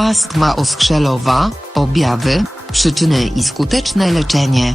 Astma oskrzelowa, objawy, przyczyny i skuteczne leczenie.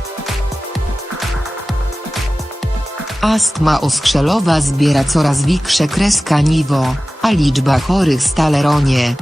Astma oskrzelowa zbiera coraz większe kreska niwo, a liczba chorych stale rośnie.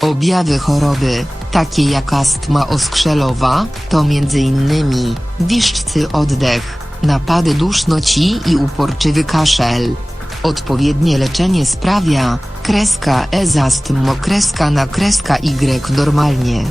Objawy choroby, takie jak astma oskrzelowa, to m.in. wiszczcy oddech, napady duszności i uporczywy kaszel. Odpowiednie leczenie sprawia, kreska E z astmo kreska na kreska Y normalnie.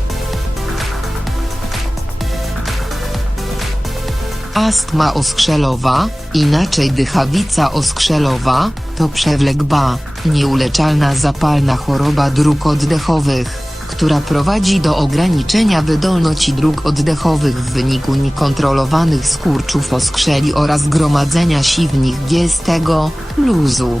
Astma oskrzelowa, inaczej dychawica oskrzelowa, to przewlekła, nieuleczalna zapalna choroba dróg oddechowych, która prowadzi do ograniczenia wydolności dróg oddechowych w wyniku niekontrolowanych skurczów oskrzeli oraz gromadzenia siwnych giestego, luzu.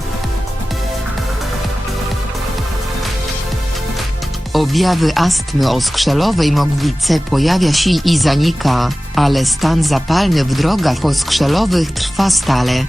Objawy astmy oskrzelowej mogwice pojawia się i zanika, ale stan zapalny w drogach oskrzelowych trwa stale.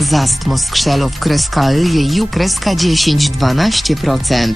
Z astmą skrzelow kreska LJU kreska 10-12%.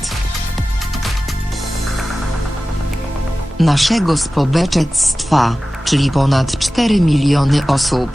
Naszego społeczeństwa, czyli ponad 4 miliony osób.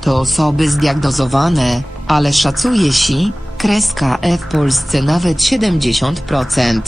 To osoby zdiagnozowane, ale szacuje się, kreska E w Polsce nawet 70%.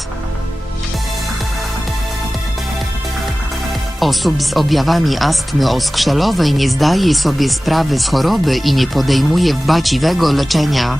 Osób z objawami astmy oskrzelowej nie zdaje sobie sprawy z choroby i nie podejmuje wbaciwego leczenia.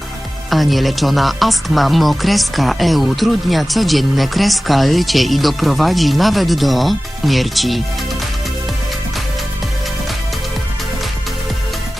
A nieleczona astma mokreska E utrudnia codzienne kreska lycie i doprowadzi nawet do śmierci.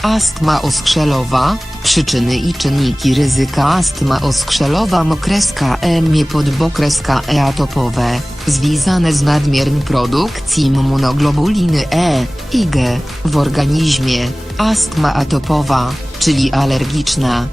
Astma oskrzelowa, przyczyny i czynniki ryzyka Astma oskrzelowa mokreska E miepodbokreska E atopowe, związane z nadmierną produkcją immunoglobuliny E, IG, w organizmie, astma atopowa, czyli alergiczna.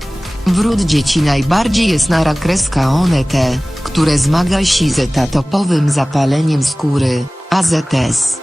Wrót dzieci najbardziej jest nara kreska one te, które zmaga się z atopowym zapaleniem skóry, AZS.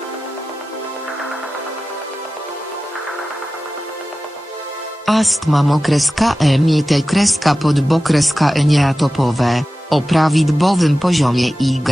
Astma mokreska E miete kreska podbokreska nieatopowe, o prawidłowym poziomie IG,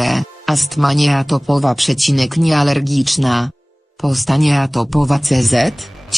astma nieatopowa przecinek niealergiczna. Postanie atopowa CZ,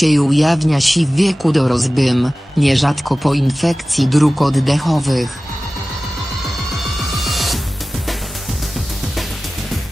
ciej ujawnia się w wieku dorosłym, nierzadko po infekcji dróg oddechowych.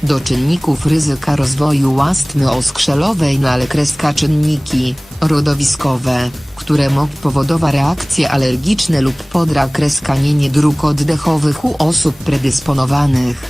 Do czynników ryzyka rozwoju astmy oskrzelowej należy czynniki, rodowiskowe, które mogą powodować reakcje alergiczne lub podra kreskanienie dróg oddechowych u osób predysponowanych.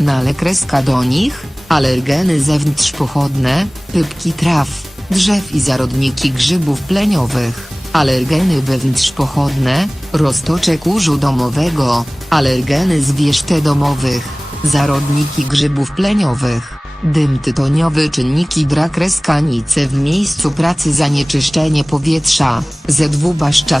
Nale kreska do nich, alergeny zewnątrzpochodne, pypki traw, drzew i zarodniki grzybów pleniowych, alergeny wewnątrzpochodne, roztocze kurzu domowego, alergeny zwierz domowych, zarodniki grzybów pleniowych, dym tytoniowy czynniki drakreskanice w miejscu pracy zanieczyszczenie powietrza, ZW-baszcza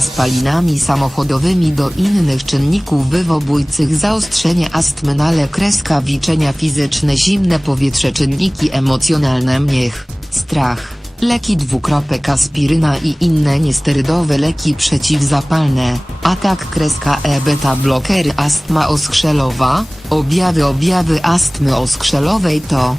spalinami samochodowymi do innych czynników wywobójcych zaostrzenie astmy nale kreska wiczenia fizyczne zimne powietrze czynniki emocjonalne miech, strach, leki dwukropek aspiryna i inne niesterydowe leki przeciwzapalne, atak kreska E beta blokery astma oskrzelowa, objawy objawy astmy oskrzelowej to,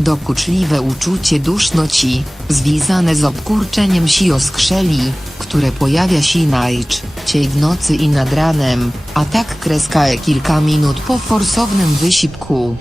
dokuczliwe uczucie duszności, związane z obkurczeniem si oskrzeli, które pojawia się najczęściej w nocy i nad ranem, atak kreska E kilka minut po forsownym wysiłku.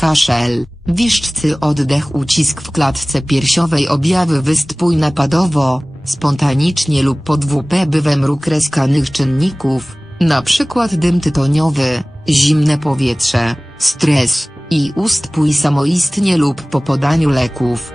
Kaszel, wiszczcy oddech ucisk w klatce piersiowej objawy występuj napadowo, spontanicznie lub pod WP bywem róg kreskanych czynników, np. dym tytoniowy, zimne powietrze, stres, i ustpój samoistnie lub po podaniu leków.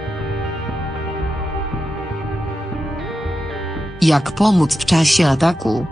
Jak pomóc w czasie ataku?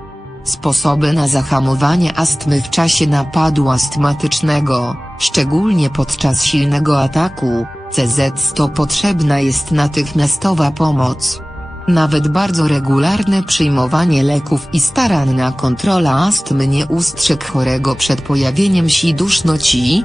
Sposoby na zahamowanie astmy w czasie napadu astmatycznego, szczególnie podczas silnego ataku, CZ to potrzebna jest natychmiastowa pomoc. Nawet bardzo regularne przyjmowanie leków i staranna kontrola astmy nie ustrzeg chorego przed pojawieniem się duszności,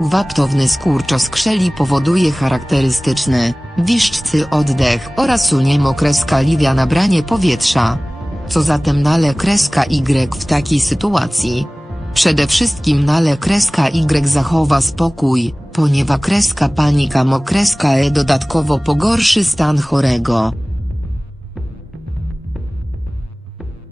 Waptowny skurcz skrzeli powoduje charakterystyczny, wiszczcy oddech oraz uniemokreska liwia nabranie powietrza. Co zatem nale kreska Y w takiej sytuacji? Przede wszystkim nale kreska Y zachowa spokój, ponieważ kreska panika mokreska E dodatkowo pogorszy stan chorego.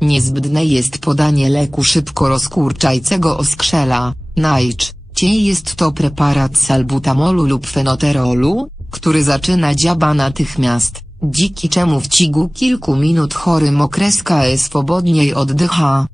Niezbędne jest podanie leku szybko rozkurczającego oskrzela, najczęściej jest to preparat salbutamolu lub fenoterolu, który zaczyna dziaba natychmiast, dziki czemu w cigu kilku minut chory mokreska e swobodniej oddycha.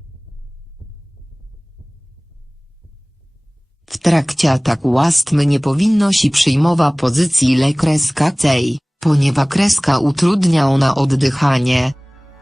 W trakcie ataku astmy nie powinno się przyjmować pozycji le kreska cej, ponieważ kreska utrudnia ona oddychanie.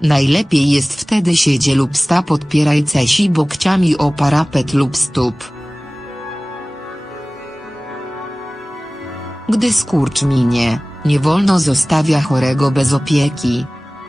Najlepiej jest wtedy siedzie lub sta podpierajce si bokciami o parapet lub stóp. Gdy skurcz minie, nie wolno zostawia chorego bez opieki.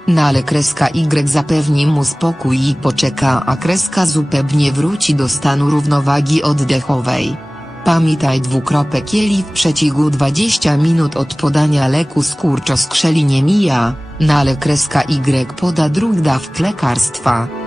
No ale kreska Y zapewni mu spokój i poczeka a kreska zupełnie wróci do stanu równowagi oddechowej. Pamiętaj dwukropek jeli w przeciągu 20 minut od podania leku skurczo skrzeli nie mija, no ale kreska Y poda drug dawk lekarstwa.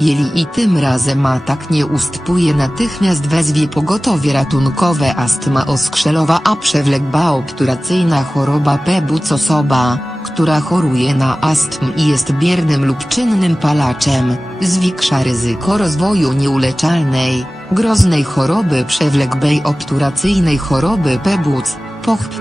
Jeli i tym razem atak nie ustępuje natychmiast wezwie pogotowie ratunkowe astma oskrzelowa a przewlekła obturacyjna choroba PEBUC osoba, która choruje na astm i jest biernym lub czynnym palaczem, zwiększa ryzyko rozwoju nieuleczalnej, groznej choroby przewlekłej obturacyjnej choroby PEBUC, POCHP.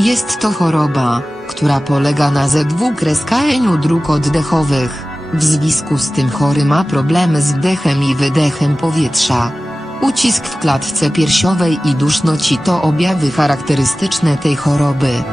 Jest to choroba, która polega na ZW-kreskaniu dróg oddechowych. W związku z tym chory ma problemy z wdechem i wydechem powietrza. Ucisk w klatce piersiowej i duszności to objawy charakterystyczne tej choroby.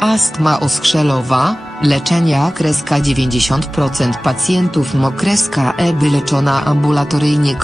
Astma oskrzelowa, leczenia kreska 90% pacjentów mokreska E wyleczona ambulatoryjnie.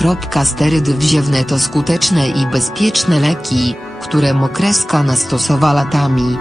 Sterydy wziewne to skuteczne i bezpieczne leki, które mokreska nastosowa latami.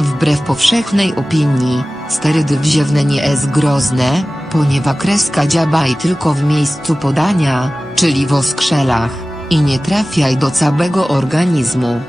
Wbrew powszechnej opinii, sterydy wziewne nie jest grozne, ponieważ kreska dziabaj tylko w miejscu podania, czyli w oskrzelach, i nie trafiaj do całego organizmu.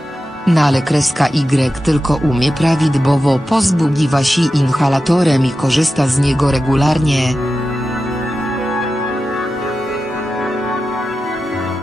No ale kreska Y tylko umie prawidłowo pozbugiwać się inhalatorem i korzysta z niego regularnie.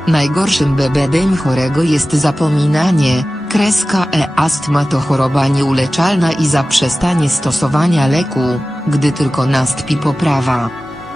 Najgorszym bebedem chorego jest zapominanie, kreska E astma to choroba nieuleczalna i zaprzestanie stosowania leku, gdy tylko nastąpi poprawa.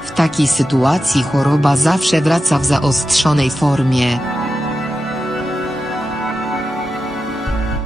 W takiej sytuacji choroba zawsze wraca w zaostrzonej formie.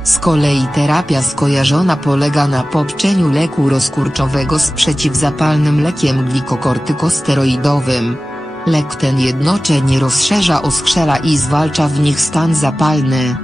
Z kolei terapia skojarzona polega na popczeniu leku rozkurczowego z przeciwzapalnym lekiem glikokortykosteroidowym. Lek ten jednocześnie rozszerza oskrzela i zwalcza w nich stan zapalny.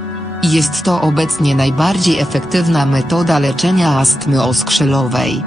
Jest to obecnie najbardziej efektywna metoda leczenia astmy oskrzelowej.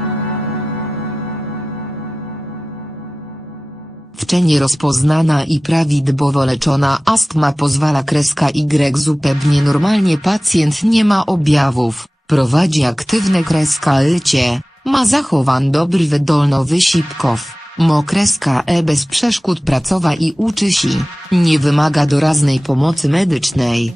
Wczenie rozpoznana i prawidłowo leczona astma pozwala kreska Y zupełnie normalnie pacjent nie ma objawów, prowadzi aktywne kreska lycie, ma zachowany dobry wydolnowy sipkow, mokreska E bez przeszkód pracowa i uczy się, nie wymaga doraznej pomocy medycznej.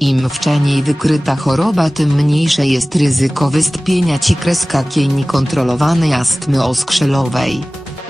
Im wcześniej wykryta choroba tym mniejsze jest ryzyko wystąpienia ci kreska kieni kontrolowanej astmy oskrzelowej.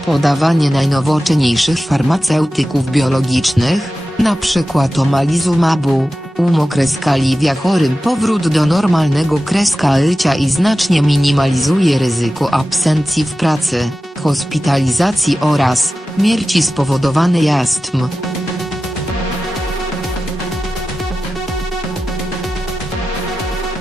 Podawanie najnowocześniejszych farmaceutyków biologicznych, np. omalizumabu, umokreska liwia chorym powrót do normalnego kreska lycia i znacznie minimalizuje ryzyko absencji w pracy, hospitalizacji oraz śmierci spowodowanej astm.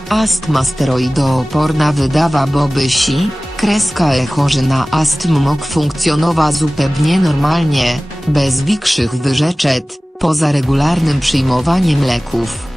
Astma steroidooporna wydawa bobysi, kreska chorzy na astmę mógł funkcjonowa zupełnie normalnie, bez większych wyrzeczet, Poza regularnym przyjmowaniem leków.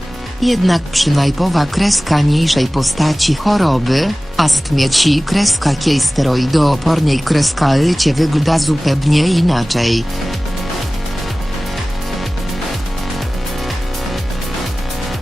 Jednak przynajpowa kreska niższej postaci choroby, astmieci kreska kiejsteroidoopornej kreska ycie wygląda zupełnie inaczej.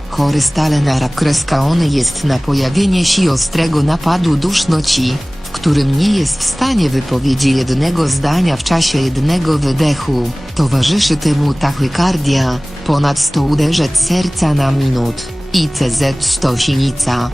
Chory stale na rak kreska on jest na pojawienie si ostrego napadu dusznoci, w którym nie jest w stanie wypowiedzi jednego zdania w czasie jednego wydechu towarzyszy temu tachykardia, ponad 100 uderzeń serca na minut, ICZ 100 sinica.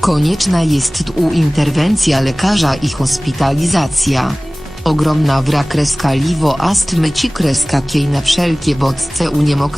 Konieczna jest tu interwencja lekarza i hospitalizacja. Ogromna wra kreska liwo astmy ci kreska kiej na wszelkie bodźce uniemo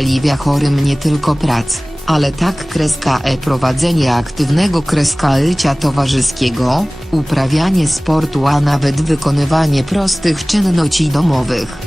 liwia chorym nie tylko prac, ale tak kreska e prowadzenie aktywnego kreska życia towarzyskiego, uprawianie sportu a nawet wykonywanie prostych czynności domowych.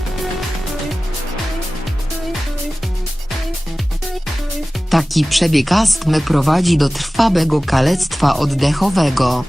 Taki przebieg astmy prowadzi do trwałego kalectwa oddechowego.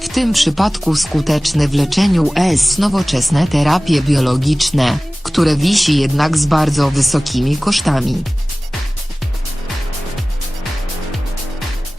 W tym przypadku skuteczne w leczeniu S nowoczesne terapie biologiczne, które wisi jednak z bardzo wysokimi kosztami.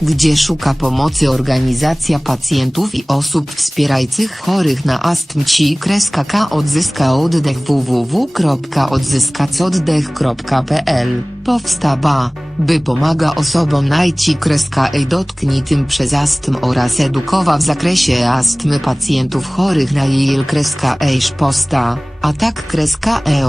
Gdzie szuka pomocy organizacja pacjentów i osób wspierających chorych na astm ci kreska k odzyska oddech www.odzyskacoddech.pl Powstała, by pomaga osobom najci kreska e dotknij tym przez astm oraz edukowa w zakresie astmy pacjentów chorych na jej kreska e posta, a tak kreska e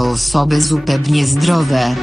osoby zupełnie zdrowe.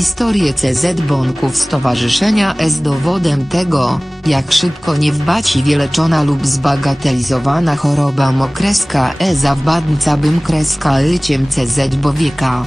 Historię CZ Bonków Stowarzyszenia S dowodem tego, jak szybko nie wbaci wieleczona lub zbagatelizowana choroba mokreska E zawbadnca bym kreska lyciem CZ Bowieka.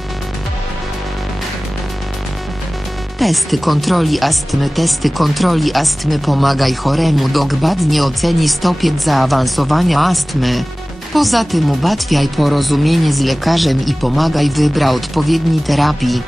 Testy kontroli astmy Testy kontroli astmy pomagaj choremu dokładnie oceni stopień zaawansowania astmy. Poza tym ułatwiaj porozumienie z lekarzem i pomagaj wybra odpowiedni terapii.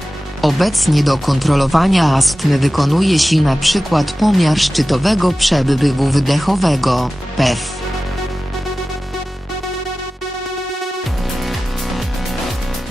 Obecnie do kontrolowania astmy wykonuje się na przykład pomiar szczytowego przebywu wydechowego, PEF.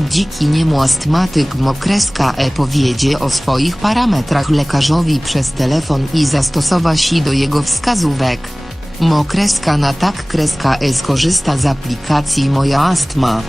Dziki niemoastmatyk Mokreska E powiedzie o swoich parametrach lekarzowi przez telefon i zastosowa się do jego wskazówek. Mokreska na tak kreska E skorzysta z aplikacji Moja Astma.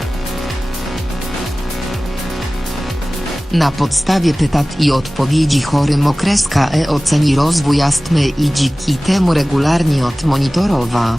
Na podstawie pytań i odpowiedzi chory mokreska E oceni rozwój astmy i dziki temu regularnie odmonitorowa.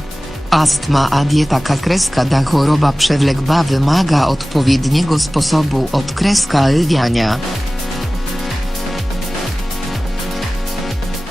Astma a dieta kakreska da choroba przewlekła wymaga odpowiedniego sposobu odkreska lwiania.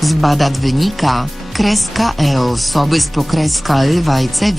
Z badań wynika, kreska E osoby z pokreska lwa i C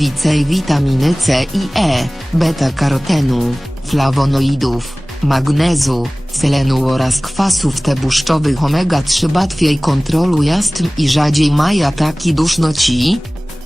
witaminy C i E, beta-karotenu, flawonoidów, magnezu, selenu oraz kwasów tłuszczowych omega-3 łatwiej kontroluje astm i rzadziej ma ataki duszności.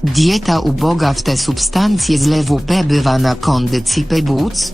Dieta uboga w te substancje z LWP bywa na kondycji płuc.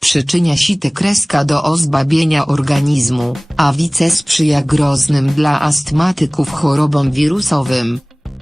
Przyczynia się te kreska do ozbabienia organizmu, a wice sprzyja groznym dla astmatyków chorobom wirusowym.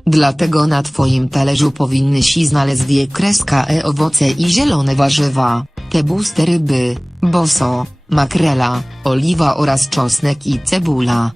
Dlatego na Twoim talerzu powinny się znaleźć kreska e owoce i zielone warzywa, te buste ryby, boso, makrela, oliwa oraz czosnek i cebula.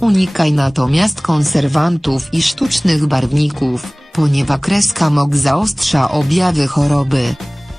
Unikaj natomiast konserwantów i sztucznych barwników, ponieważ kreska mok zaostrza objawy choroby.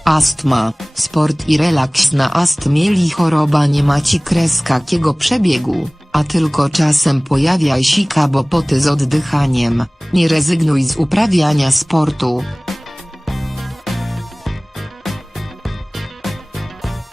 Astma, sport i relaks na astmieli choroba nie ma ci kreska kiego przebiegu, a tylko czasem pojawia się kabopoty z oddychaniem, nie rezygnuj z uprawiania sportu.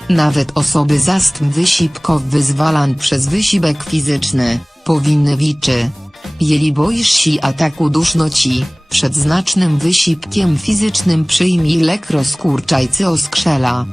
Nawet osoby z astm wysiłkow wyzwalan przez wysiłek fizyczny, powinny wiczy. Jeli boisz się ataku duszności, przed znacznym wysiłkiem fizycznym przyjmij lek rozkurczajcy oskrzela.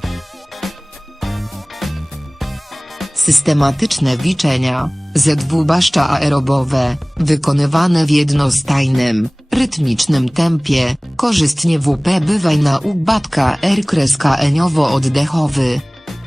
Systematyczne wiczenia, ZW baszcza aerobowe, wykonywane w jednostajnym, rytmicznym tempie, korzystnie WP bywaj na ubatka R-kreska eniowo-oddechowy.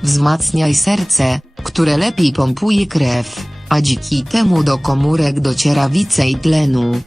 Wzmacniaj serce, które lepiej pompuje krew, a dziki temu do komórek dociera więcej tlenu.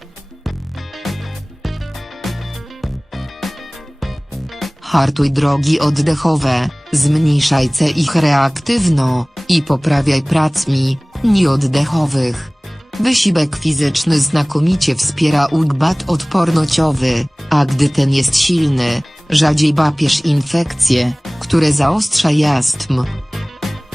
Hartuj drogi oddechowe, zmniejszajce ich reaktywno, i poprawiaj pracmi, ni oddechowych. Wysiłek fizyczny znakomicie wspiera układ odpornościowy, a gdy ten jest silny, rzadziej łapiesz infekcje, które zaostrza astm.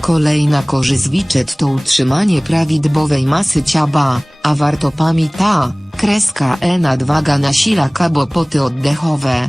Kolejna korzyść wiczet to utrzymanie prawidłowej masy ciała, a warto pamięta, kreska E nadwaga nasila kabopoty oddechowe.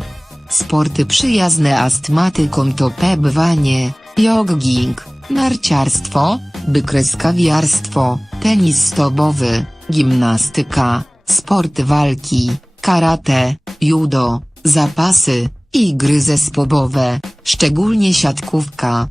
Sporty przyjazne astmatykom to pływanie, jogging, narciarstwo, bykreskawiarstwo, tenis stobowy, gimnastyka, sporty walki, karate, judo, zapasy, i gry zespołowe, szczególnie siatkówka.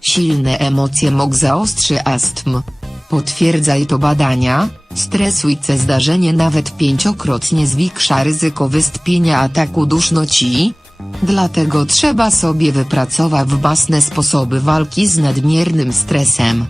Silne emocje mógł zaostrzy astm. Potwierdzaj to badania, stresujce zdarzenie nawet pięciokrotnie zwiększa ryzyko wystąpienia ataku duszności. Dlatego trzeba sobie wypracować własne sposoby walki z nadmiernym stresem.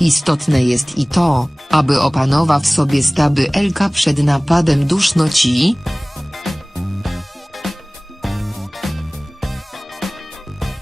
Istotne jest i to, aby opanować sobie staby LK przed napadem duszności.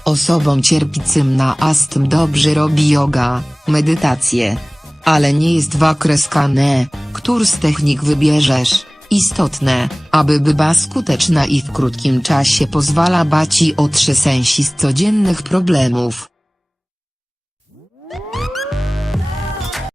Osobom cierpiącym na astm dobrze robi yoga, medytację. Ale nie jest wakresane, który z technik wybierzesz. Istotne, aby była skuteczna i w krótkim czasie pozwala baci otrzesęsi z codziennych problemów.